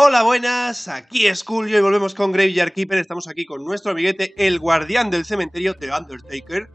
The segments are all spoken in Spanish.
Hola, buenas, aquí es Julio y volvemos con Graveyard Keeper. Estamos aquí con nuestro amiguete, el guardián del cementerio, The Undertaker.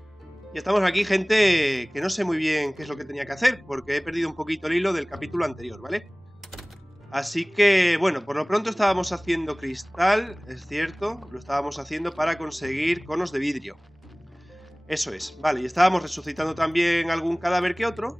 Y estamos aquí, gente, que no sé muy bien qué es lo que tenía que hacer, porque he perdido un poquito el hilo del capítulo anterior, ¿vale? Así que, bueno, por lo pronto estábamos haciendo cristal, es cierto, lo estábamos haciendo para conseguir conos de vidrio. Eso es, vale, y estábamos resucitando también algún cadáver que otro,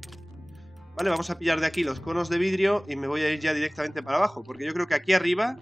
Vale, vamos a pillar de aquí los conos de vidrio y me voy a ir ya directamente para abajo, porque yo creo que aquí arriba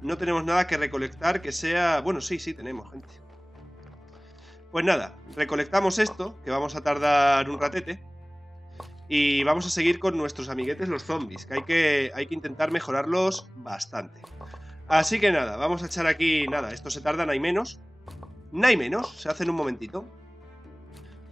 no tenemos nada que recolectar que sea... Bueno, sí, sí, tenemos, gente. Pues nada, recolectamos esto, que vamos a tardar un ratete, y vamos a seguir con nuestros amiguetes los zombies, que hay que, hay que intentar mejorarlos bastante. Así que nada, vamos a echar aquí... Nada, esto se tarda, no hay menos. No hay menos, se hace en un momentito.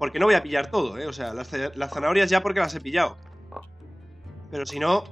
Porque no voy a pillar todo, ¿eh? O sea, las, zanahorias ya porque las he pillado. Pero si no...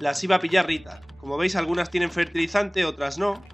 Las iba a pillar Rita. Como veis, algunas tienen fertilizante, otras no.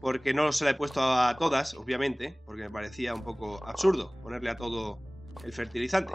Porque no se la he puesto a todas, obviamente. Porque me parecía un poco absurdo ponerle a todo el fertilizante.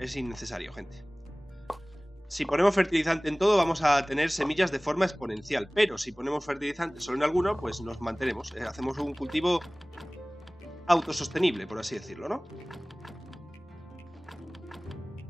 Es innecesario, gente. Si ponemos fertilizante en todo, vamos a tener semillas de forma exponencial. Pero si ponemos fertilizante solo en alguno, pues nos mantenemos. Eh, hacemos un cultivo autosostenible, por así decirlo, ¿no?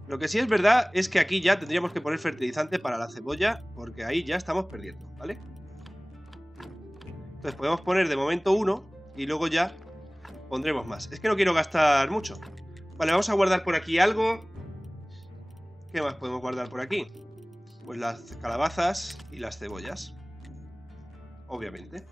Lo que sí es verdad es que aquí ya tendríamos que poner fertilizante para la cebolla, porque ahí ya estamos perdiendo, ¿vale? Entonces podemos poner de momento uno y luego ya pondremos más. Es que no quiero gastar mucho. Vale, vamos a guardar por aquí algo. ¿Qué más podemos guardar por aquí? Pues las calabazas y las cebollas. Obviamente.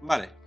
Vale.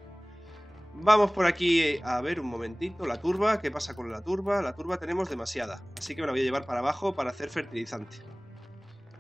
Vamos por aquí a ver un momentito, la turba, ¿qué pasa con la turba? La turba tenemos demasiada, así que me la voy a llevar para abajo para hacer fertilizante.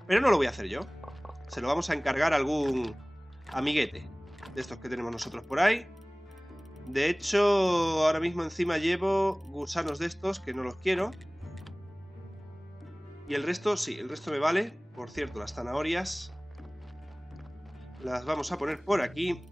Pero no lo voy a hacer yo, se lo vamos a encargar a algún amiguete de estos que tenemos nosotros por ahí. De hecho, ahora mismo encima llevo gusanos de estos que no los quiero. Y el resto, sí, el resto me vale. Por cierto, las zanahorias las vamos a poner por aquí.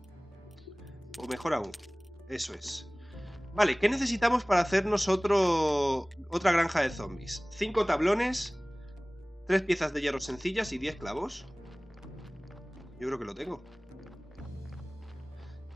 O mejor aún, eso es. Vale, ¿qué necesitamos para hacernos otro, otra granja de zombies? Cinco tablones, tres piezas de hierro sencillas y diez clavos. Yo creo que lo tengo.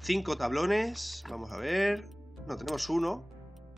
Cinco tablones, vamos a ver... No, tenemos uno.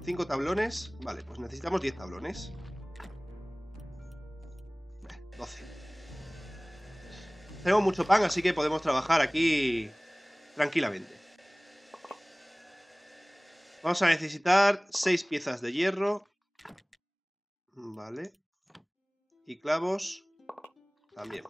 Cinco tablones. Vale, pues necesitamos diez tablones. Doce. Tenemos mucho pan, así que podemos trabajar aquí tranquilamente. Vamos a necesitar seis piezas de hierro. Vale. Y clavos. También.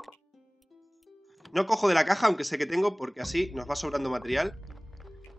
No cojo de la caja, aunque sé que tengo, porque así nos va sobrando material.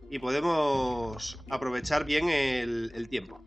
Y podemos aprovechar bien el, tiempo.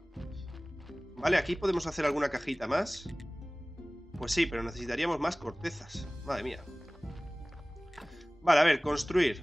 Vale, aquí podemos hacer alguna cajita más. Pues sí, pero necesitaríamos más cortezas. Madre mía. Vale, a ver, construir.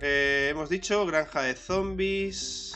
Eh, hemos dicho granja de zombies.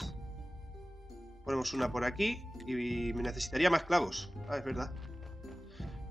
Ponemos una por aquí y me necesitaría más clavos. Ah, es verdad.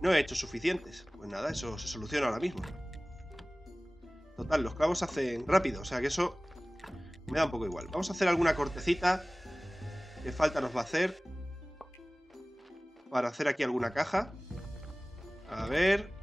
No he hecho suficientes. Pues nada, eso se soluciona ahora mismo. Total, los clavos hacen rápido, o sea que eso me da un poco igual. Vamos a hacer alguna cortecita que falta nos va a hacer para hacer aquí alguna caja. A ver...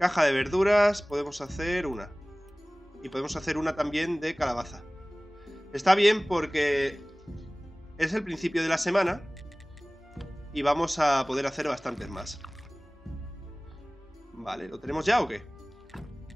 Caja de verduras, podemos hacer una. Y podemos hacer una también de calabaza. Está bien porque es el principio de la semana y vamos a poder hacer bastantes más. Vale, ¿lo tenemos ya o qué?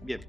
Bien.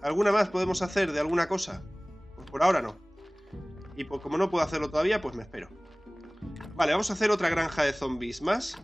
¿Alguna más podemos hacer de alguna cosa? Pues por ahora no. Y pues como no puedo hacerlo todavía, pues me espero. Vale, vamos a hacer otra granja de zombies más.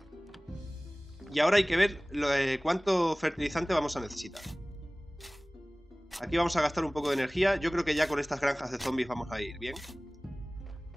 Y ahora hay que ver eh, cuánto fertilizante vamos a necesitar. Aquí vamos a gastar un poco de energía. Yo creo que ya con estas granjas de zombies vamos a ir bien.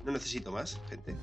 No necesito más, gente.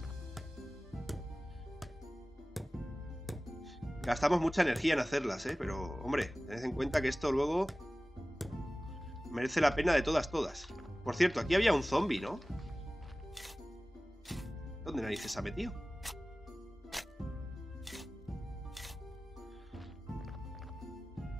Gastamos mucha energía en hacerlas, ¿eh? Pero, hombre, tened en cuenta que esto luego merece la pena de todas, todas. Por cierto, aquí había un zombie, ¿no? ¿Dónde narices ha metido?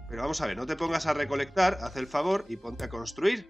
Pero vamos a ver, no te pongas a recolectar, haz el favor y ponte a construir.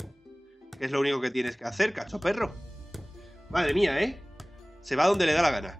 Que es lo único que tienes que hacer, cacho perro. Madre mía, ¿eh? Se va donde le da la gana.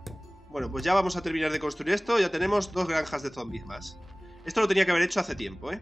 Bueno, pues ya vamos a terminar de construir esto. Ya tenemos dos granjas de zombies más. Esto lo tenía que haber hecho hace tiempo, ¿eh?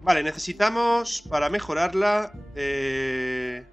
Vale, necesitamos para mejorarla... Eh...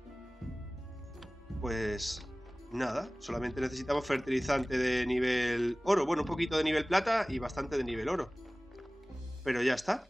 Pues... Nada, solamente necesitamos fertilizante de nivel oro. Bueno, un poquito de nivel plata y bastante de nivel oro. Pero ya está.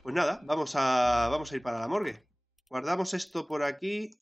Pues nada, vamos a, vamos a ir para la morgue. Guardamos esto por aquí.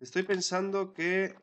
Estoy pensando que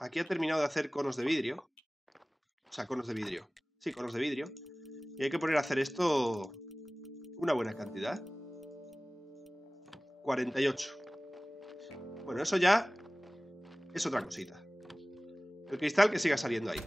aquí ha terminado de hacer conos de vidrio. O sea, conos de vidrio. Sí, conos de vidrio. Y hay que poner a hacer esto una buena cantidad. 48. Bueno, eso ya es otra cosita. El cristal que siga saliendo ahí.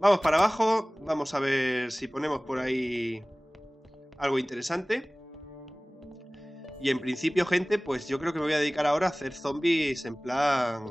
Vamos para abajo. Vamos a ver si ponemos por ahí algo interesante. Y en principio, gente, pues yo creo que me voy a dedicar ahora a hacer zombies en plan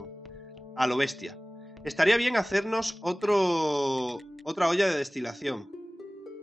a lo bestia. Estaría bien hacernos otro, otra olla de destilación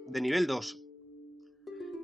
de nivel 2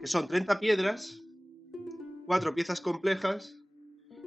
que son 30 piedras, 4 piezas complejas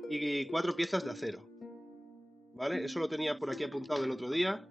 y 4 piezas de acero. ¿Vale? Eso lo tenía por aquí apuntado del otro día.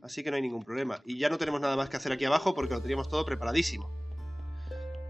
Así que no hay ningún problema. Y ya no tenemos nada más que hacer aquí abajo porque lo teníamos todo preparadísimo.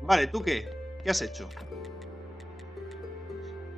Vale, ¿tú qué? ¿Qué has hecho?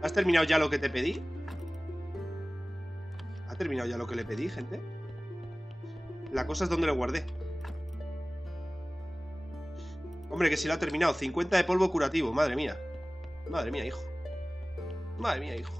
¿Has terminado ya lo que te pedí? ¿Ha terminado ya lo que le pedí, gente? La cosa es donde lo guardé. Hombre, que si lo ha terminado. 50 de polvo curativo, madre mía. Madre mía, hijo. Madre mía, hijo.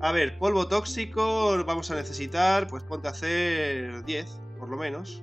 A ver, polvo tóxico vamos a necesitar, pues ponte a hacer 10, por lo menos.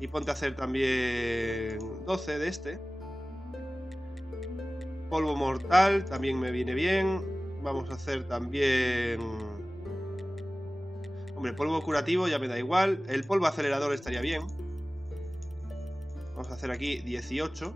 Y ponte a hacer también 12 de este. Polvo mortal también me viene bien. Vamos a hacer también Hombre, polvo curativo ya me da igual. El polvo acelerador estaría bien. Vamos a hacer aquí 18.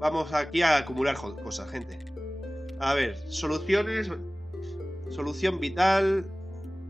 Vamos aquí a acumular cosas, gente. A ver, soluciones. Solución vital.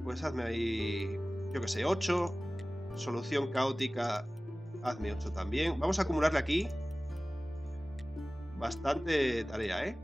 Pues hazme ahí, yo que sé, 8. Solución caótica, hazme 8 también. Vamos a acumularle aquí bastante tarea, ¿eh?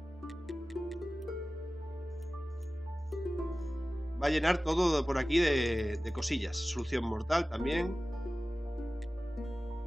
va a llenar todo por aquí de, cosillas. Solución mortal también.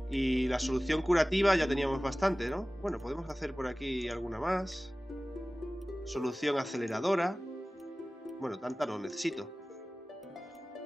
Y la solución curativa ya teníamos bastante, ¿no? Bueno, podemos hacer por aquí alguna más. Solución aceleradora. Bueno, tanta no necesito.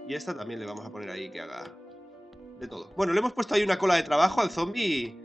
Y esta también le vamos a poner ahí que haga de todo. Bueno, le hemos puesto ahí una cola de trabajo al zombie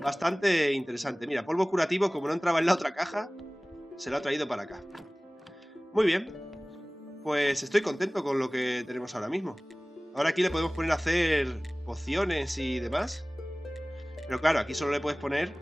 bastante interesante. Mira, polvo curativo, como no entraba en la otra caja, se lo ha traído para acá. Muy bien. Pues estoy contento con lo que tenemos ahora mismo. Ahora aquí le podemos poner a hacer pociones y demás. Pero claro, aquí solo le puedes poner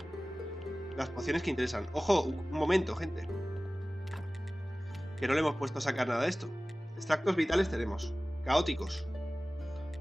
las pociones que interesan. Ojo, un momento, gente. Que no le hemos puesto a sacar nada de esto. Extractos vitales tenemos. Caóticos.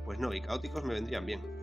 Pues no, y caóticos me vendrían bien.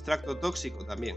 Extracto tóxico también.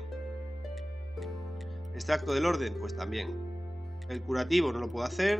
Extracto del orden, pues también. El curativo no lo puedo hacer.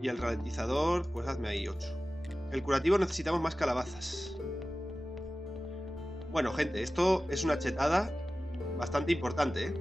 Y el ralentizador, pues hazme ahí 8. El curativo necesitamos más calabazas. Bueno, gente, esto es una chetada bastante importante, ¿eh?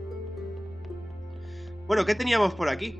Bueno, ¿qué teníamos por aquí?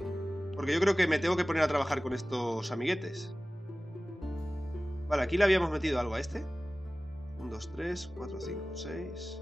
Porque yo creo que me tengo que poner a trabajar con estos amiguetes. Vale, aquí le habíamos metido algo a este. 1, 2, 3, 4, 5, 6.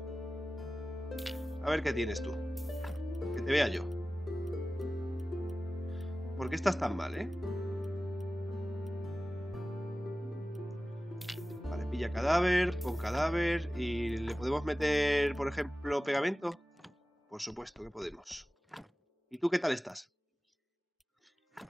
A ver qué tienes tú. Que te vea yo. ¿Por qué estás tan mal, eh? pilla cadáver, pon cadáver y le podemos meter, por ejemplo, pegamento. Por supuesto que podemos. ¿Y tú qué tal estás?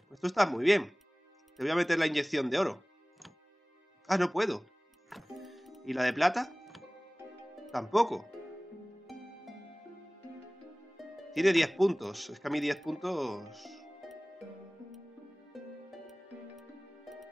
Pues tú estás muy bien. Te voy a meter la inyección de oro. Ah, no puedo. ¿Y la de plata? Tampoco. Tiene 10 puntos. Es que a mí 10 puntos...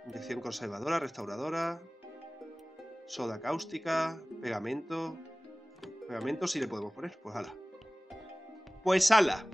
Inyección conservadora, restauradora... Soda cáustica, pegamento. Pegamento sí le podemos poner. Pues ala. Pues ala.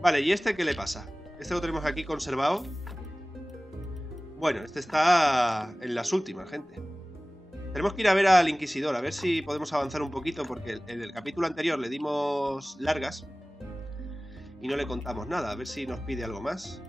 Vale, ¿y este qué le pasa? Este lo tenemos aquí conservado. Bueno, este está en las últimas, gente. Tenemos que ir a ver al Inquisidor, a ver si podemos avanzar un poquito, porque en el capítulo anterior le dimos largas y no le contamos nada. A ver si nos pide algo más.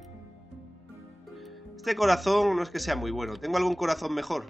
Este corazón no es que sea muy bueno. ¿Tengo algún corazón mejor?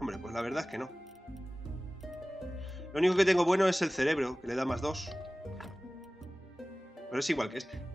Hombre, pues la verdad es que no. Lo único que tengo bueno es el cerebro, que le da más dos. Pero es igual que este.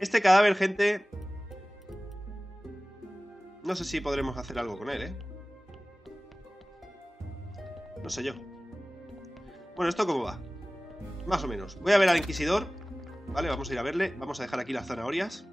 Este cadáver, gente... No sé si podremos hacer algo con él, ¿eh? No sé yo. Bueno, ¿esto cómo va? Más o menos. Voy a ver al Inquisidor. Vale, vamos a ir a verle. Vamos a dejar aquí las zanahorias.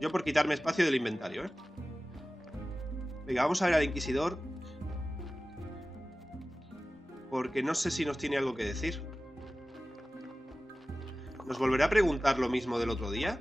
Yo por quitarme espacio del inventario, ¿eh? Venga, vamos a ver al Inquisidor. Porque no sé si nos tiene algo que decir. ¿Nos volverá a preguntar lo mismo del otro día?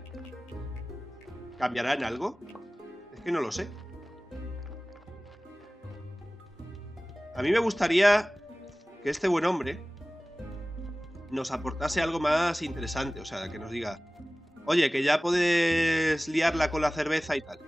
¿Cambiará en algo? Es que no lo sé. A mí me gustaría que este buen hombre nos aportase algo más interesante. O sea, que nos diga, oye, que ya puedes liarla con la cerveza y tal.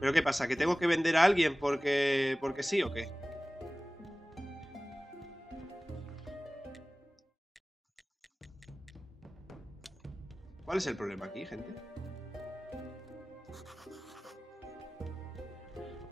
¿Pero qué pasa? ¿Que tengo que vender a alguien porque, porque sí o qué? ¿Cuál es el problema aquí, gente?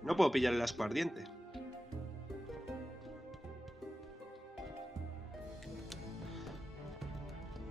No puedo pillar el asco ardiente.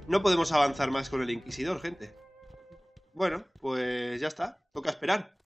No podemos avanzar más con el Inquisidor, gente. Bueno, pues ya está. Toca esperar.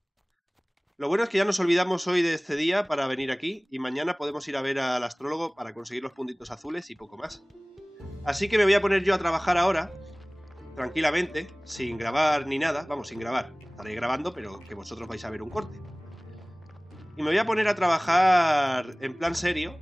Lo bueno es que ya nos olvidamos hoy de este día para venir aquí y mañana podemos ir a ver al astrólogo para conseguir los puntitos azules y poco más. Así que me voy a poner yo a trabajar ahora tranquilamente, sin grabar ni nada. Vamos, sin grabar. Estaré grabando, pero que vosotros vais a ver un corte. Y me voy a poner a trabajar en plan serio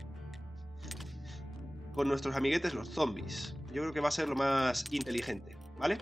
con nuestros amiguetes los zombies. Yo creo que va a ser lo más inteligente, ¿vale?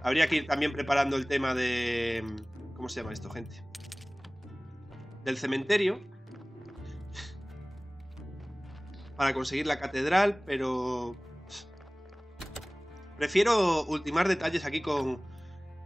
Habría que ir también preparando el tema de... ¿Cómo se llama esto, gente? Del cementerio. Para conseguir la catedral, pero Prefiero ultimar detalles aquí con,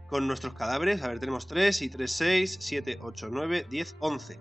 con nuestros cadáveres. A ver, tenemos 3 y 3, 6, 7, 8, 9, 10, 11.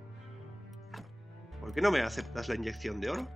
¿Por qué no me aceptas la inyección de oro?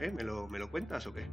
¿Eh? ¿Me lo, ¿Me lo cuentas o qué?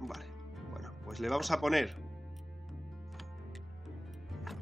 Vale, bueno, pues le vamos a poner...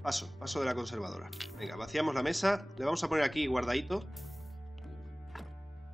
Paso, paso de la conservadora. Venga, vaciamos la mesa. Le vamos a poner aquí guardadito.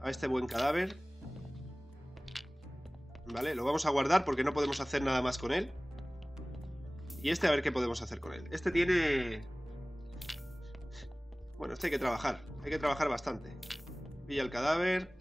A este buen cadáver. ¿Vale? Lo vamos a guardar porque no podemos hacer nada más con él. Y este a ver qué podemos hacer con él. Este tiene... Bueno, este hay que trabajar. Hay que trabajar bastante. Pilla el cadáver.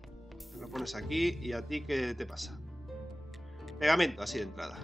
Lo pones aquí. ¿Y a ti qué te pasa? Pegamento, así de entrada.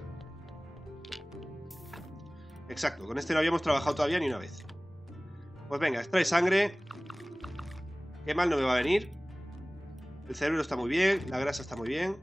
Exacto, con este no habíamos trabajado todavía ni una vez. Pues venga, extrae sangre. Qué mal no me va a venir. El cerebro está muy bien, la grasa está muy bien.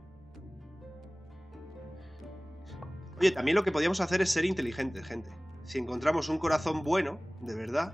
Oye, también lo que podíamos hacer es ser inteligentes, gente. Si encontramos un corazón bueno, de verdad,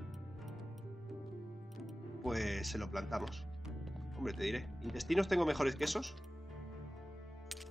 pues se lo plantamos. Hombre, te diré. ¿Intestinos tengo mejores que esos?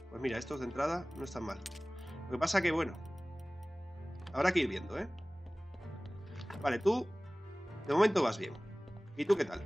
Pues mira, estos de entrada no están mal. Lo que pasa que, bueno, habrá que ir viendo, ¿eh? Vale, tú, de momento vas bien. ¿Y tú qué tal?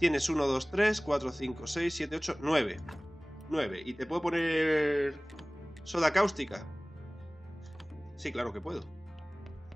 Tienes 1, 2, 3, 4, 5, 6, 7, 8, 9. 9. ¿Y te puedo poner soda cáustica? Sí, claro que puedo.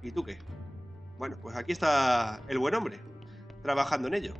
¿Y tú qué? Bueno, pues aquí está el buen hombre, trabajando en ello.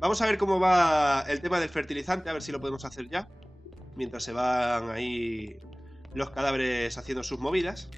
Vamos a ver cómo va el tema del fertilizante, a ver si lo podemos hacer ya. Mientras se van ahí los cadáveres haciendo sus movidas.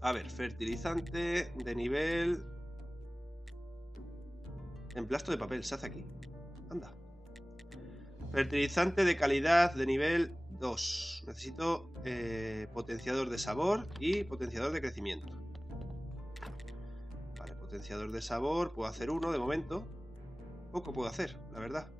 A ver, fertilizante de nivel... Emplasto de papel, se hace aquí. Anda. Fertilizante de calidad de nivel 2. Necesito eh, potenciador de sabor y potenciador de crecimiento. Vale, potenciador de sabor. Puedo hacer uno de momento. Poco puedo hacer, la verdad.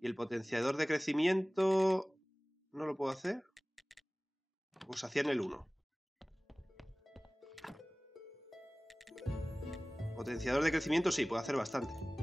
Y el potenciador de crecimiento... ¿No lo puedo hacer? Pues hacía en el 1. Potenciador de crecimiento sí, puedo hacer bastante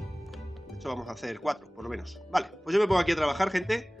vamos a hacer cuatro, por lo menos. Vale, pues yo me pongo aquí a trabajar, gente.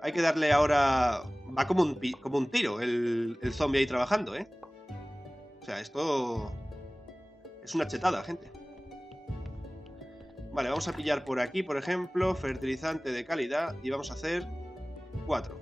Hay que darle ahora... Va como un, como un tiro el, el zombie ahí trabajando, ¿eh? O sea, esto es una chetada, gente. Vale, vamos a pillar por aquí, por ejemplo, fertilizante de calidad y vamos a hacer 4.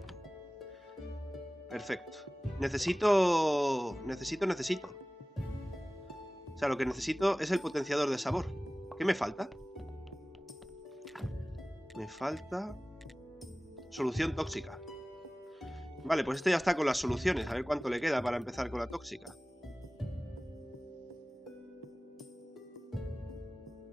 Perfecto. Necesito... Necesito, necesito. O sea, lo que necesito es el potenciador de sabor. ¿Qué me falta? Me falta... Solución tóxica. Vale, pues este ya está con las soluciones. A ver cuánto le queda para empezar con la tóxica.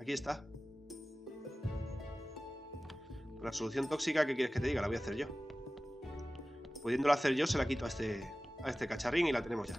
Aquí está. La solución tóxica, ¿qué quieres que te diga? La voy a hacer yo. Pudiéndola hacer yo, se la quito a este, a este cacharrín y la tenemos ya.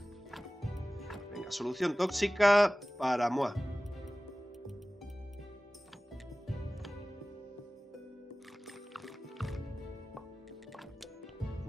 Venga, solución tóxica para Moa.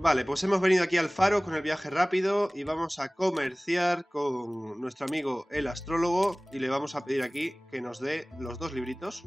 Vale, pues hemos venido aquí al faro con el viaje rápido y vamos a comerciar con nuestro amigo el astrólogo y le vamos a pedir aquí que nos dé los dos libritos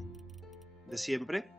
de siempre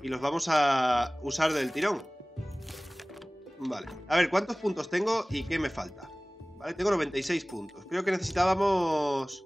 y los vamos a usar del tirón. Vale, a ver, ¿cuántos puntos tengo y qué me falta? Vale, tengo 96 puntos. Creo que necesitábamos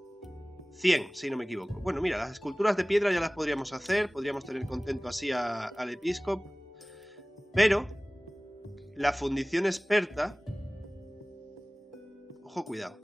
100, si no me equivoco. Bueno, mira, las esculturas de piedra ya las podríamos hacer, podríamos tener contento así al episcop. Pero la fundición experta... Ojo, cuidado.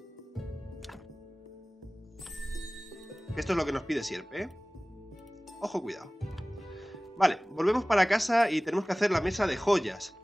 Esto es lo que nos pide siempre, ¿eh? Ojo, cuidado. Vale, volvemos para casa y tenemos que hacer la mesa de joyas.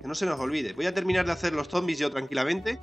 Que no se nos olvide. Voy a terminar de hacer los zombies yo tranquilamente.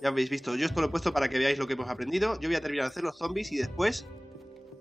Ya habéis visto, yo esto lo he puesto para que veáis lo que hemos aprendido. Yo voy a terminar de hacer los zombies y después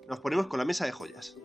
nos ponemos con la mesa de joyas.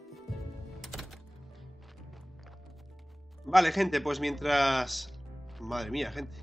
Vale, gente, pues mientras Madre mía, gente.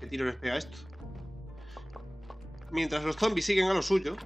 ¿Qué tiro les pega esto? Mientras los zombies siguen a lo suyo,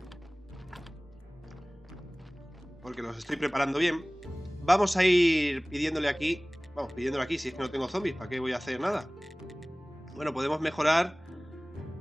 porque los estoy preparando bien, vamos a ir pidiéndole aquí, vamos, pidiéndole aquí, si es que no tengo zombies, ¿para qué voy a hacer nada? Bueno, podemos mejorar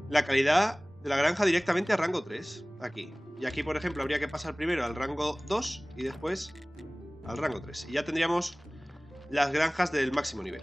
la calidad de la granja directamente a rango 3, aquí. Y aquí, por ejemplo, habría que pasar primero al rango 2 y después al rango 3. Y ya tendríamos las granjas del máximo nivel.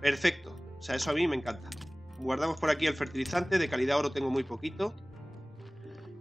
Perfecto. O sea, eso a mí me encanta. Guardamos por aquí el fertilizante, de calidad oro tengo muy poquito.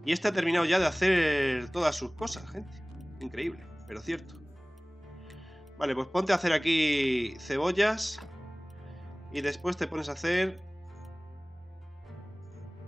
Y este ha terminado ya de hacer todas sus cosas, gente. Increíble, pero cierto. Vale, pues ponte a hacer aquí cebollas. Y después te pones a hacer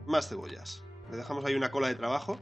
más cebollas. Le dejamos ahí una cola de trabajo.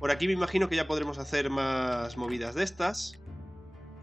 Por aquí me imagino que ya podremos hacer más movidas de estas.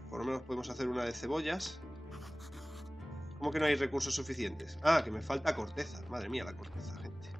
Por lo menos podemos hacer una de cebollas. ¿Cómo que no hay recursos suficientes? Ah, que me falta corteza. Madre mía, la corteza, gente.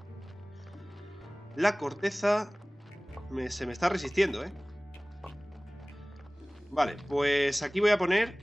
La corteza se me está resistiendo, ¿eh? Vale, pues aquí voy a poner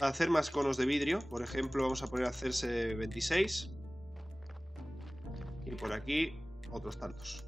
a hacer más conos de vidrio. Por ejemplo, vamos a poner a hacerse 26. Y por aquí otros tantos.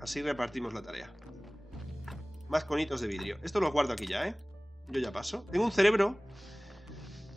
Así repartimos la tarea. Más conitos de vidrio. Esto lo guardo aquí ya, ¿eh? Yo ya paso. Tengo un cerebro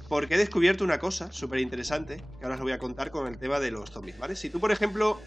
porque he descubierto una cosa súper interesante que ahora os voy a contar con el tema de los zombies, ¿vale? Si tú, por ejemplo,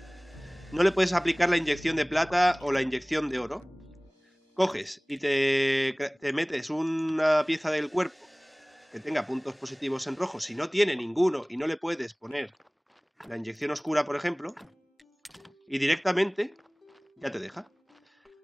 no le puedes aplicar la inyección de plata o la inyección de oro, coges y te, te metes una pieza del cuerpo que tenga puntos positivos en rojo, si no tiene ninguno y no le puedes poner la inyección oscura, por ejemplo, y directamente ya te deja.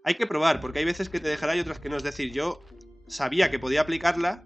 Hay que probar, porque hay veces que te dejará y otras que no. Es decir, yo sabía que podía aplicarla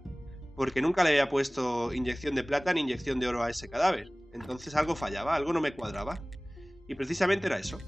porque nunca le había puesto inyección de plata ni inyección de oro a ese cadáver. Entonces algo fallaba, algo no me cuadraba. Y precisamente era eso.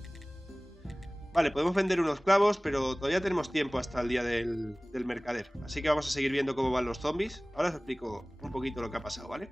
Vale, podemos vender unos clavos, pero todavía tenemos tiempo hasta el día del, mercader. Así que vamos a seguir viendo cómo van los zombies. Ahora os explico un poquito lo que ha pasado, ¿vale?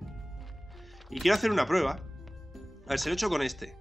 Y quiero hacer una prueba. A ver, se lo he hecho con este.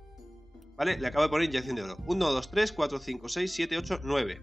¿Vale? Le acabo de poner inyección de oro. 1, 2, 3, 4, 5, 6, 7, 8, 9.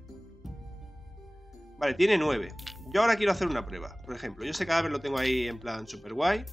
Vale, tiene 9. Yo ahora quiero hacer una prueba. Por ejemplo, yo ese cadáver lo tengo ahí en plan super guay.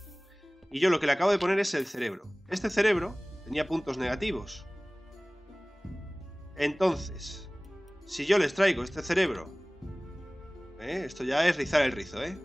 Y yo lo que le acabo de poner es el cerebro. Este cerebro tenía puntos negativos. Entonces, si yo les traigo este cerebro... ¿eh? Esto ya es rizar el rizo, ¿eh?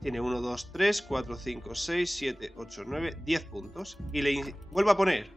Tiene 1, 2, 3, 4, 5, 6, 7, 8, 9, 10 puntos. Y le vuelvo a poner...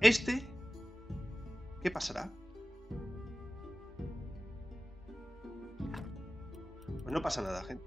Este ¿Qué pasará? Pues no pasa nada, gente.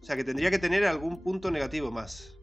O sea que tendría que tener algún punto negativo más.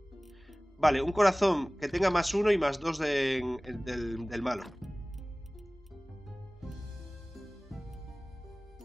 Vale, un corazón que tenga más uno y más dos del, del malo.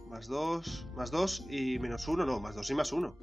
Más dos, más dos y menos uno, no, más dos y más uno.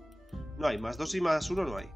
No hay, más dos y más uno no hay.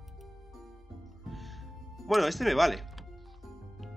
Bueno, este me vale.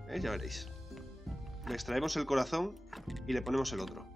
¿Eh? Ya veréis. Le extraemos el corazón y le ponemos el otro.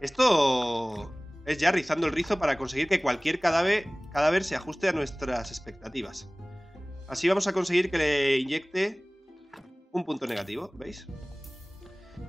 Esto es ya rizando el rizo para conseguir que cualquier cadáver, se ajuste a nuestras expectativas. Así vamos a conseguir que le inyecte un punto negativo, ¿veis?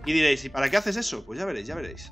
Y diréis, ¿y para qué haces eso? Pues ya veréis, ya veréis.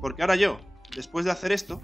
Porque ahora yo, después de hacer esto,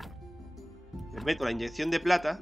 le meto la inyección de plata.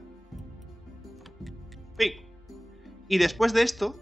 Y después de esto,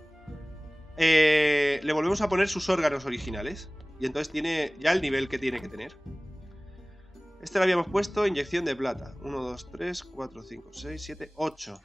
eh, le volvemos a poner sus órganos originales. Y entonces tiene ya el nivel que tiene que tener. Este lo habíamos puesto, inyección de plata. 1, 2, 3, 4, 5, 6, 7, 8.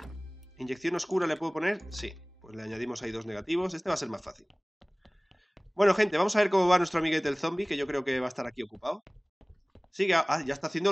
¿Inyección oscura le puedo poner? Sí. Pues le añadimos ahí dos negativos. Este va a ser más fácil. Bueno, gente, vamos a ver cómo va nuestro amiguete el zombie, que yo creo que va a estar aquí ocupado. Sigue. Ah, ya está haciendo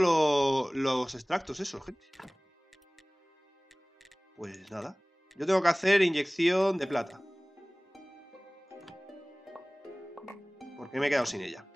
los extractos, eso, gente. Pues nada. Yo tengo que hacer inyección de plata. Porque me he quedado sin ella.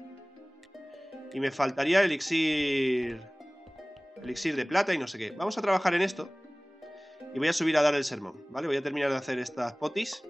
Y me faltaría elixir... Elixir de plata y no sé qué. Vamos a trabajar en esto. Y voy a subir a dar el sermón, ¿vale? Voy a terminar de hacer estas potis.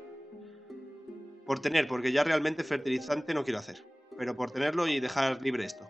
Por tener, porque ya realmente fertilizante no quiero hacer. Pero por tenerlo y dejar libre esto.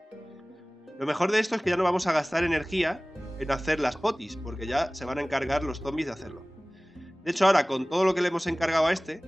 Lo mejor de esto es que ya no vamos a gastar energía en hacer las potis, porque ya se van a encargar los zombies de hacerlo. De hecho, ahora con todo lo que le hemos encargado a este,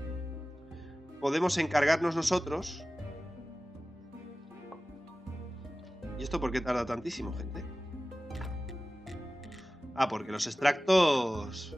podemos encargarnos nosotros... ¿Y esto por qué tarda tantísimo, gente? Ah, porque los extractos...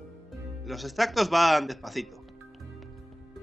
Los extractos van despacito.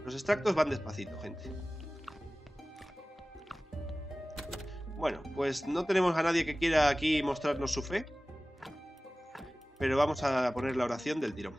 Los extractos van despacito, gente. Bueno, pues no tenemos a nadie que quiera aquí mostrarnos su fe. Pero vamos a poner la oración del tirón.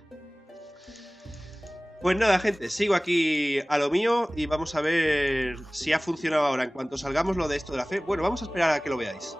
Pues nada, gente, sigo aquí a lo mío y vamos a ver si ha funcionado ahora. En cuanto salgamos lo de esto de la fe... Bueno, vamos a esperar a que lo veáis.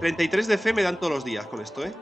33 de fe me dan todos los días con esto, ¿eh?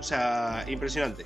O sea, impresionante.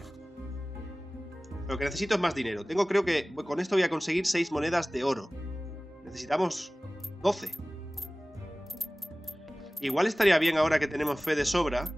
Lo que necesito es más dinero. Tengo, creo que con esto voy a conseguir 6 monedas de oro. Necesitamos 12. Igual estaría bien ahora que tenemos fe de sobra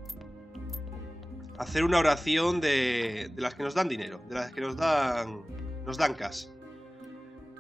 hacer una oración de, de las que nos dan dinero, de las que nos dan nos dan cash.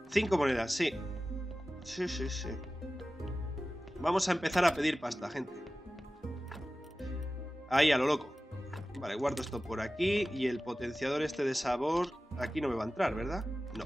5 monedas, sí. Sí, sí, sí. Vamos a empezar a pedir pasta, gente. Ahí, a lo loco. Vale, guardo esto por aquí. Y el potenciador este de sabor... Aquí no me va a entrar, ¿verdad? No.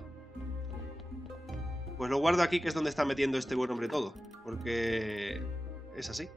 Pues lo guardo aquí, que es donde está metiendo este buen hombre todo. Porque... Es así.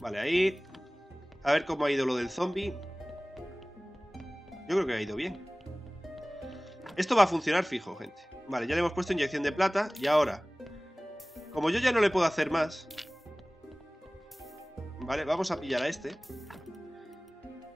Vale, ahí. A ver cómo ha ido lo del zombie. Yo creo que ha ido bien. Esto va a funcionar fijo, gente. Vale, ya le hemos puesto inyección de plata. Y ahora... Como yo ya no le puedo hacer más... Vale, vamos a pillar a este.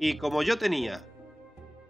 Y como yo tenía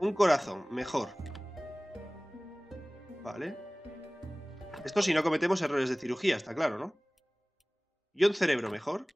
un corazón mejor. Vale. Esto si no cometemos errores de cirugía, está claro, ¿no? Y un cerebro mejor.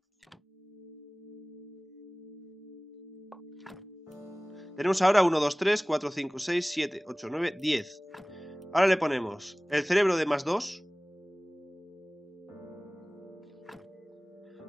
Tenemos ahora 1, 2, 3, 4, 5, 6, 7, 8, 9, 10. Ahora le ponemos el cerebro de más 2.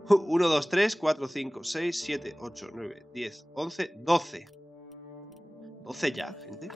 1, 2, 3, 4, 5, 6, 7, 8, 9, 10, 11, 12. 12 ya, gente.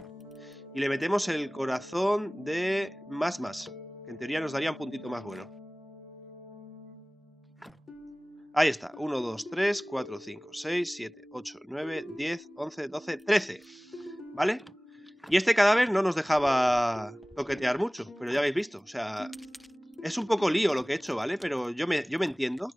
Y le metemos el corazón de más más. Que en teoría nos daría un puntito más bueno. Ahí está. 1, 2, 3, 4, 5, 6, 7, 8, 9, 10, 11, 12, 13. ¿Vale? Y este cadáver no nos dejaba toquetear mucho, pero ya habéis visto. O sea, es un poco lío lo que he hecho, ¿vale? Pero yo me, yo me entiendo.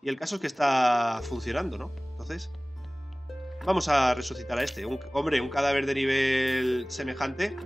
Y el caso es que está funcionando, ¿no? Entonces, vamos a resucitar a este. Un, hombre, un cadáver de nivel semejante.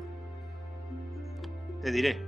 Te diré.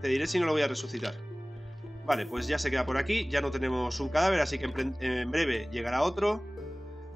Te diré si no lo voy a resucitar. Vale, pues ya se queda por aquí. Ya no tenemos un cadáver, así que en, breve llegará otro.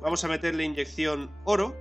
Vamos a meterle inyección oro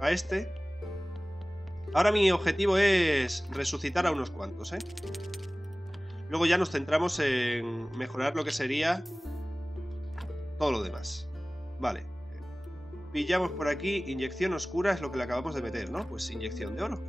a este. Ahora mi objetivo es resucitar a unos cuantos, ¿eh? Luego ya nos centramos en mejorar lo que sería todo lo demás. Vale. Pillamos por aquí, inyección oscura es lo que le acabamos de meter, ¿no? Pues inyección de oro.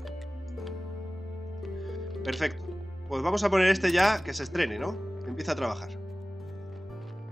Perfecto. Pues vamos a poner este ya que se estrene, ¿no? empieza a trabajar.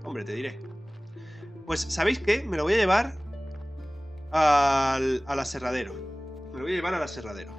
Hombre, te diré. Pues, ¿sabéis qué? Me lo voy a llevar al, al aserradero. Me lo voy a llevar al aserradero.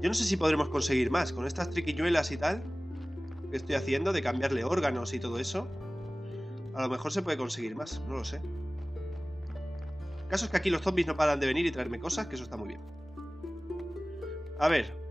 Yo no sé si podremos conseguir más con estas triquiñuelas y tal que estoy haciendo de cambiarle órganos y todo eso. A lo mejor se puede conseguir más, no lo sé. El caso es que aquí los zombies no paran de venir y traerme cosas, que eso está muy bien. A ver.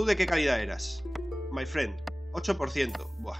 ¿Tú de qué calidad eras? My friend. 8%. Buah.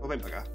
Pues ven para acá.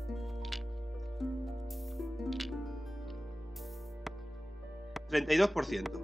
¿32%?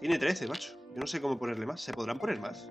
Tiene 13, macho. Yo no sé cómo ponerle más. ¿Se podrán poner más?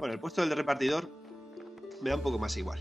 Bueno, el puesto del repartidor me da un poco más igual.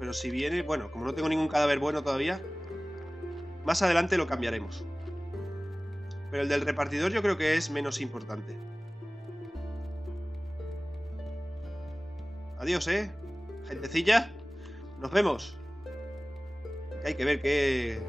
Pero si viene, bueno, como no tengo ningún cadáver bueno todavía, más adelante lo cambiaremos. Pero el del repartidor yo creo que es menos importante. Adiós, ¿eh? Gentecilla. Nos vemos. Hay que ver qué,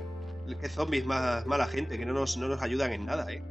qué zombies más mala gente, que no nos, no nos ayudan en nada, ¿eh?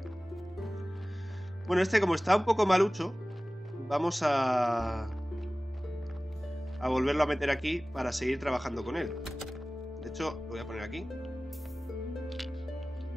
Bueno, este como está un poco malucho, vamos a... A volverlo a meter aquí para seguir trabajando con él. De hecho, lo voy a poner aquí.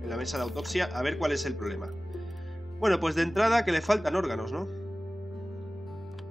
En la mesa de autopsia, a ver cuál es el problema. Bueno, pues de entrada que le faltan órganos, ¿no?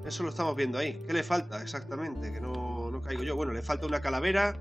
Eso lo estamos viendo ahí. ¿Qué le falta exactamente? Que no, no caigo yo. Bueno, le falta una calavera.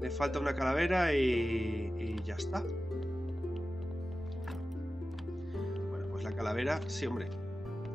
Le falta una calavera y, y ya está. Bueno, pues la calavera... Sí, hombre.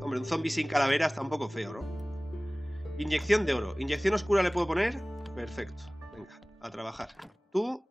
Hombre, un zombie sin calavera está un poco feo, ¿no? Inyección de oro. ¿Inyección oscura le puedo poner? Perfecto. Venga, a trabajar. Tú...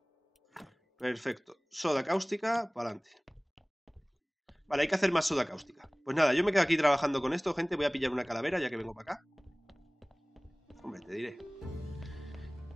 Perfecto. Soda cáustica, para adelante. Vale, hay que hacer más soda cáustica. Pues nada, yo me quedo aquí trabajando con esto, gente. Voy a pillar una calavera ya que vengo para acá. Hombre, te diré.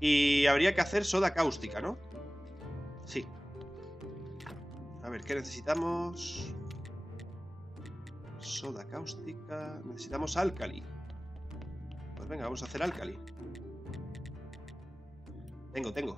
Y habría que hacer soda cáustica, ¿no? Sí. A ver, ¿qué necesitamos? Soda cáustica... Necesitamos álcali. Pues venga, vamos a hacer álcali. Tengo, tengo.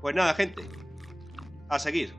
Pues nada, gente. A seguir.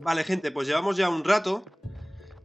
Vale, gente, pues llevamos ya un rato.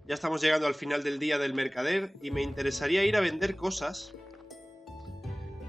Ya estamos llegando al final del día del mercader. Y me interesaría ir a vender cosas.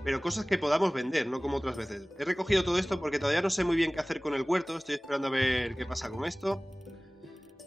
Pero cosas que podamos vender, no como otras veces. He recogido todo esto porque todavía no sé muy bien qué hacer con el huerto. Estoy esperando a ver qué pasa con esto.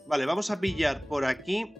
Vale, vamos a pillar por aquí.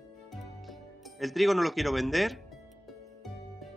El trigo no lo quiero vender.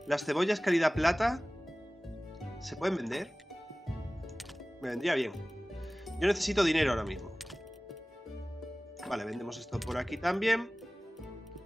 Las cebollas calidad plata. ¿Se pueden vender? Me vendría bien. Yo necesito dinero ahora mismo. Vale, vendemos esto por aquí también.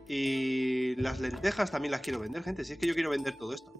Y las lentejas también las quiero vender, gente. Si es que yo quiero vender todo esto.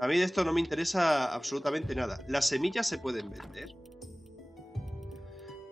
A mí de esto no me interesa absolutamente nada. Las semillas se pueden vender.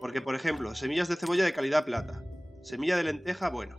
Porque, por ejemplo, semillas de cebolla de calidad plata. Semilla de lenteja, bueno.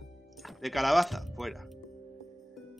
De calabaza, fuera.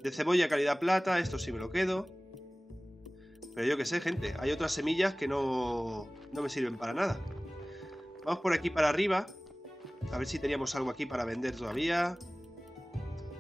De cebolla calidad plata, esto sí me lo quedo. Pero yo qué sé, gente. Hay otras semillas que no, no me sirven para nada. Vamos por aquí para arriba. A ver si teníamos algo aquí para vender todavía.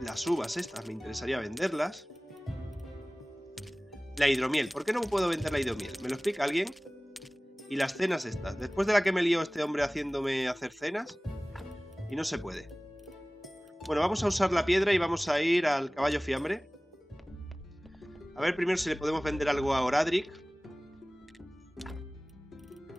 Las uvas estas, me interesaría venderlas. La hidromiel. ¿Por qué no puedo vender la hidromiel? ¿Me lo explica alguien? Y las cenas estas. Después de la que me lió este hombre haciéndome hacer cenas. Y no se puede. Bueno, vamos a usar la piedra y vamos a ir al caballo fiambre. A ver primero si le podemos vender algo a Oradric.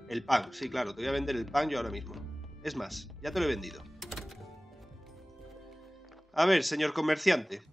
El pan, sí, claro, te voy a vender el pan yo ahora mismo. Es más, ya te lo he vendido. A ver, señor comerciante.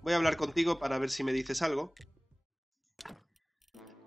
Voy a hablar contigo para ver si me dices algo.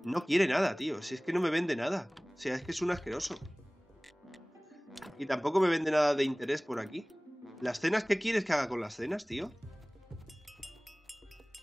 No quiere nada, tío. Si es que no me vende nada. O sea, es que es un asqueroso. Y tampoco me vende nada de interés por aquí. ¿Las cenas qué quieres que haga con las cenas, tío?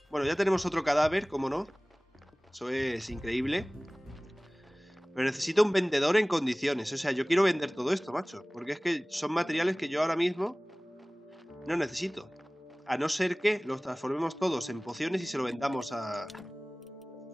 Bueno, ya tenemos otro cadáver, ¿cómo no? Eso es increíble. Pero necesito un vendedor en condiciones. O sea, yo quiero vender todo esto, macho. Porque es que son materiales que yo ahora mismo No necesito. A no ser que los transformemos todos en pociones y se lo vendamos a...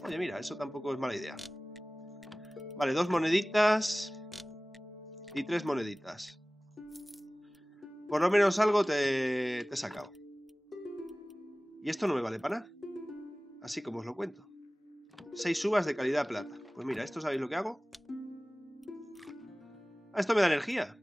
Oye, mira, eso tampoco es mala idea. Vale, dos moneditas y tres moneditas. Por lo menos algo te, te he sacado. Y esto no me vale para nada. Así como os lo cuento. Seis uvas de calidad plata. Pues mira, ¿esto sabéis lo que hago? Ah, esto me da energía.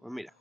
Pues mira.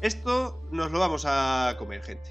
Esto nos lo vamos a comer, gente.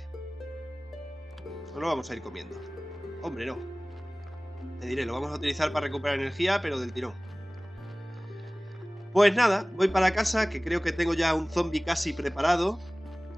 Nos lo vamos a ir comiendo. Hombre, no. Te diré, lo vamos a utilizar para recuperar energía, pero del tirón. Pues nada, voy para casa, que creo que tengo ya un zombie casi preparado.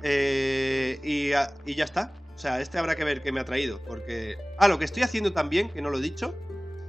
Eh, y, y, ya está. O sea, este habrá que ver qué me ha traído. Porque. Ah, lo que estoy haciendo también, que no lo he dicho,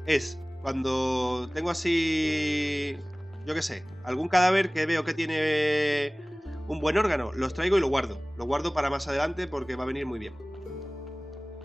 es cuando tengo así. Yo qué sé, algún cadáver que veo que tiene un buen órgano, los traigo y lo guardo. Lo guardo para más adelante porque va a venir muy bien.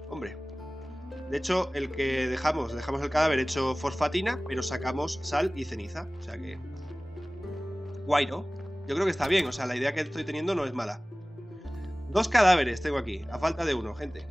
Hombre. De hecho, el que dejamos, dejamos el cadáver hecho fosfatina, pero sacamos sal y ceniza. O sea que Guay, ¿no? Yo creo que está bien, o sea, la idea que estoy teniendo no es mala. Dos cadáveres tengo aquí, a falta de uno, gente.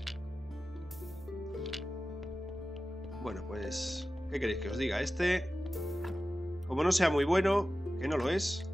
Bueno, pues... ¿Qué queréis que os diga? Este... Como no sea muy bueno, que no lo es...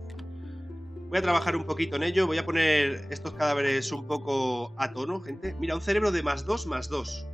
Voy a trabajar un poquito en ello. Voy a poner estos cadáveres un poco a tono, gente. Mira, un cerebro de más dos, más dos.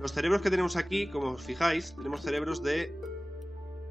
Los cerebros que tenemos aquí, como os fijáis, tenemos cerebros de...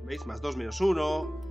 ¿Veis? Más dos, menos uno.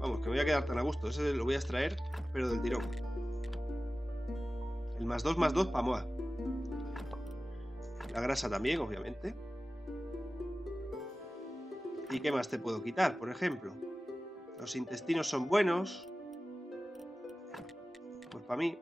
Vamos, que me voy a quedar tan a gusto. Ese lo voy a extraer, pero del tirón. El más 2 más 2 para Moa. La grasa también, obviamente. ¿Y qué más te puedo quitar, por ejemplo? Los intestinos son buenos. Pues para mí.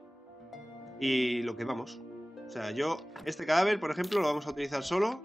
Y lo que vamos. O sea, yo, este cadáver, por ejemplo, lo vamos a utilizar solo,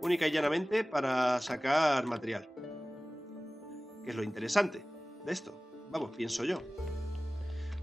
única y llanamente, para sacar material que es lo interesante de esto. Vamos, pienso yo.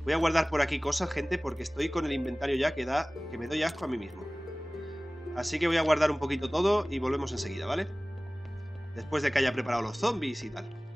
Voy a guardar por aquí cosas, gente, porque estoy con el inventario ya que da que me doy asco a mí mismo. Así que voy a guardar un poquito todo y volvemos enseguida, ¿vale? Después de que haya preparado los zombies y tal.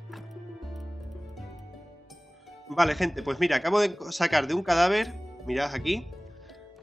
Vale, gente, pues mira, acabo de sacar de un cadáver, mirad aquí,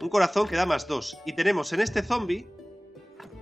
un corazón que da más dos. Y tenemos en este zombie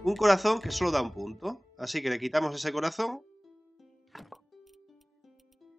un corazón que solo da un punto. Así que le quitamos ese corazón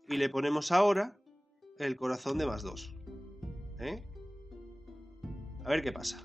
y le ponemos ahora el corazón de más 2. ¿eh? A ver qué pasa.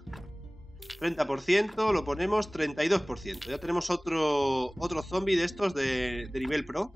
30%, lo ponemos 32%. Ya tenemos otro, otro zombie de estos de nivel pro.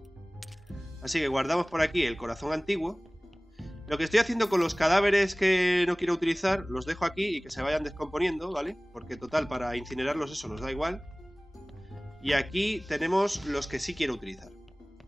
Así que guardamos por aquí el corazón antiguo. Lo que estoy haciendo con los cadáveres que no quiero utilizar, los dejo aquí y que se vayan descomponiendo, ¿vale? Porque total, para incinerarlos eso nos da igual. Y aquí tenemos los que sí quiero utilizar,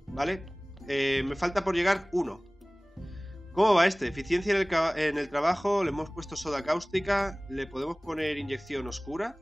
¿vale? Eh, me falta por llegar uno. ¿Cómo va este? Eficiencia en el, trabajo, le hemos puesto soda cáustica, le podemos poner inyección oscura.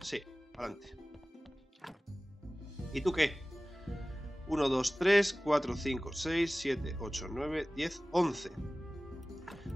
Sí, adelante. ¿Y tú qué? 1, 2, 3, 4, 5, 6, 7, 8, 9, 10, 11.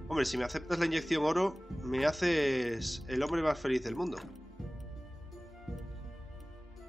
Hombre, si me aceptas la inyección oro, me haces el hombre más feliz del mundo.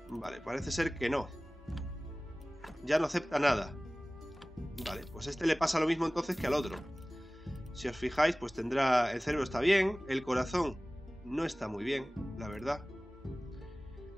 Vale, parece ser que no. Ya no acepta nada. Vale, pues este le pasa lo mismo entonces que al otro. Si os fijáis, pues tendrá... El cerebro está bien, el corazón no está muy bien, la verdad.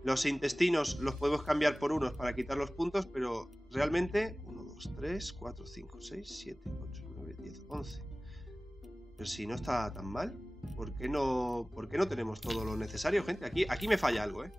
Los intestinos los podemos cambiar por unos para quitar los puntos, pero realmente... 1, 2, 3, 4, 5, 6, 7, 8, 9, 10, 11. Pero si no está tan mal, ¿por qué no, por qué no tenemos todo lo necesario, gente? Aquí, aquí me falla algo, ¿eh?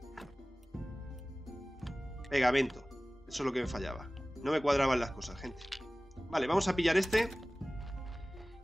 Pegamento. Eso es lo que me fallaba. No me cuadraban las cosas, gente. Vale, vamos a pillar este.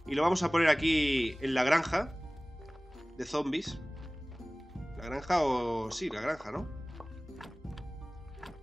Y lo vamos a poner aquí en la granja. De zombies. Granja o... Sí, la granja, ¿no?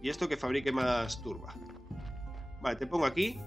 Y esto que fabrique más turba. Vale, te pongo aquí.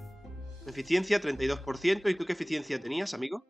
Eficiencia 32%. ¿Y tú qué eficiencia tenías, amigo?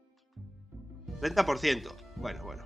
30%. Bueno, bueno.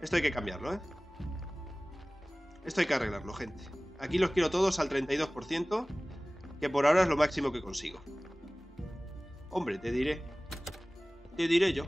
Esto hay que cambiarlo, ¿eh? Esto hay que arreglarlo, gente. Aquí los quiero todos al 32% que por ahora es lo máximo que consigo. Hombre, te diré. Te diré yo.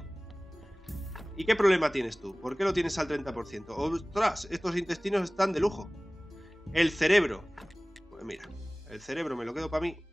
¿Y qué problema tienes tú? ¿Por qué lo tienes al 30%? ¡Ostras! Estos intestinos están de lujo. El cerebro. Pues mira, el cerebro me lo quedo para mí.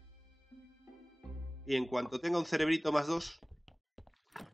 Y en cuanto tenga un cerebrito más dos,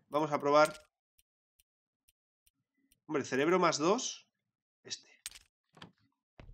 vamos a probar. Hombre, cerebro más dos, este.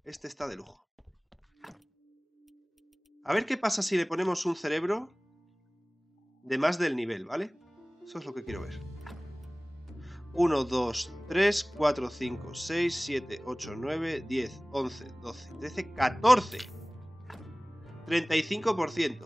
Este está de lujo. A ver qué pasa si le ponemos un cerebro de más del nivel, ¿vale? Eso es lo que quiero ver. 1, 2, 3, 4, 5, 6, 7, 8, 9, 10, 11, 12, 13, 14. 35%.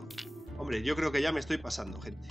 Hombre, yo creo que ya me estoy pasando, gente.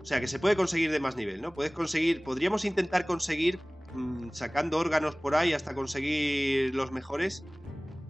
O sea, que se puede conseguir de más nivel, ¿no? Puedes conseguir... Podríamos intentar conseguir, mmm, sacando órganos por ahí hasta conseguir los mejores,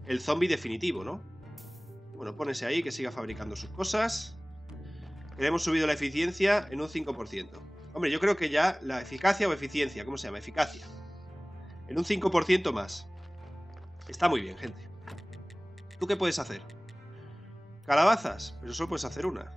el zombie definitivo, ¿no? Bueno, pónese ahí que siga fabricando sus cosas. hemos subido la eficiencia en un 5%. Hombre, yo creo que ya la eficacia o eficiencia, ¿cómo se llama? Eficacia. En un 5% más. Está muy bien, gente. ¿Tú qué puedes hacer? Calabazas, pero solo puedes hacer una.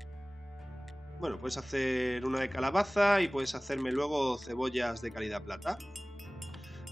Bueno, puedes hacer una de calabaza y puedes hacerme luego cebollas de calidad plata.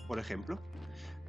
Por ejemplo.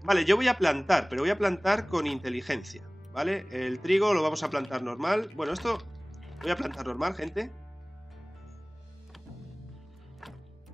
Vale, yo voy a plantar, pero voy a plantar con inteligencia. ¿Vale? El trigo lo vamos a plantar normal. Bueno, esto voy a plantar normal, gente.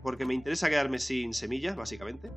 Porque me interesa quedarme sin semillas, básicamente.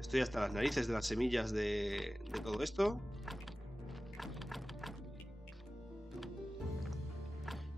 Estoy hasta las narices de las semillas de, todo esto.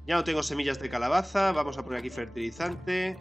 Ya no tengo semillas de calabaza. Vamos a poner aquí fertilizante.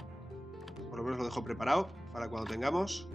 Por lo menos lo dejo preparado para cuando tengamos.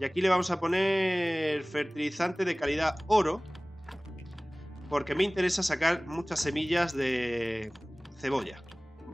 Y aquí le vamos a poner fertilizante de calidad oro. Porque me interesa sacar muchas semillas de cebolla.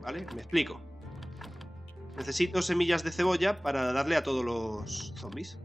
¿Vale? Me explico. Necesito semillas de cebolla para darle a todos los zombies.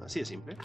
Así de simple.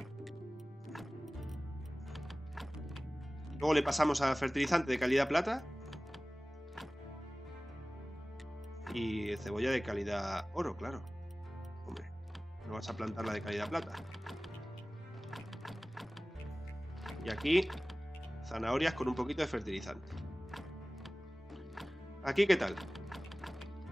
Luego le pasamos a fertilizante de calidad plata. Y cebolla de calidad oro, claro. Hombre, no vas a plantar la de calidad plata. Y aquí zanahorias con un poquito de fertilizante. Aquí, ¿qué tal?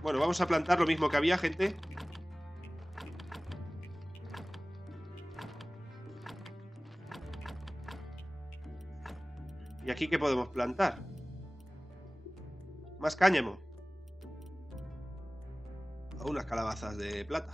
Bueno, vamos a plantar lo mismo que había, gente. ¿Y aquí qué podemos plantar? Más cáñamo. O unas calabazas de plata.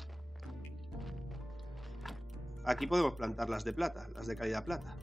Aquí podemos plantar las de plata, las de calidad plata.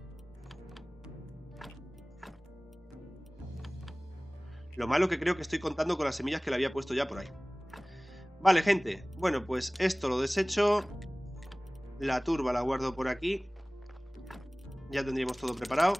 Lo malo que creo que estoy contando con las semillas que le había puesto ya por ahí. Vale, gente. Bueno, pues esto lo desecho. La turba la guardo por aquí. Ya tendríamos todo preparado.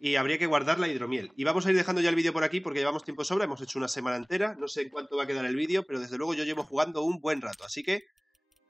Y habría que guardar la hidromiel. Y vamos a ir dejando ya el vídeo por aquí porque llevamos tiempo sobra. Hemos hecho una semana entera. No sé en cuánto va a quedar el vídeo, pero desde luego yo llevo jugando un buen rato. Así que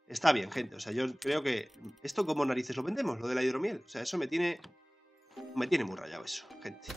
está bien, gente. O sea, yo creo que... ¿Esto como narices lo vendemos? Lo de la hidromiel. O sea, eso me tiene me tiene muy rayado eso, gente.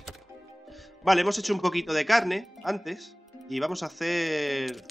Vale, hemos hecho un poquito de carne antes. Y vamos a hacer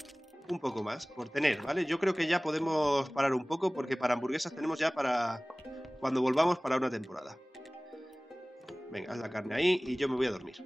un poco más, por tener, ¿vale? Yo creo que ya podemos parar un poco porque para hamburguesas tenemos ya para cuando volvamos para una temporada. Venga, haz la carne ahí y yo me voy a dormir.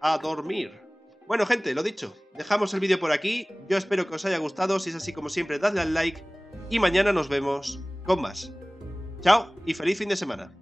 ¡A dormir! Bueno, gente, lo dicho, dejamos el vídeo por aquí. Yo espero que os haya gustado. Si es así como siempre, dadle al like. Y mañana nos vemos con más. Chao y feliz fin de semana.